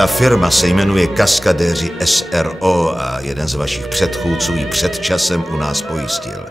Ta firma se jmenuje Kaskadéři SRO a jeden z vašich předchůdců ji před časem u nás pojistil.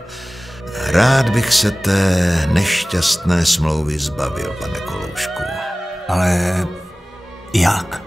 Rád bych se té nešťastné smlouvy zbavil, pane Koloušku. Ale jak?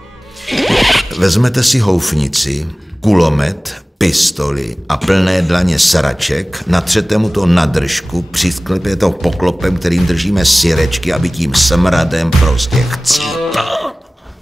Vezmete si houfnici, kulomet, pistoli a plné dlaně sraček, natřete mu to na držku, přisklepěte to poklopem, kterým držíme sirečky, aby tím smradem prostě chcípal.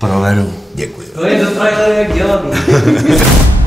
Provedu. Děkuji. To je to jak dělat.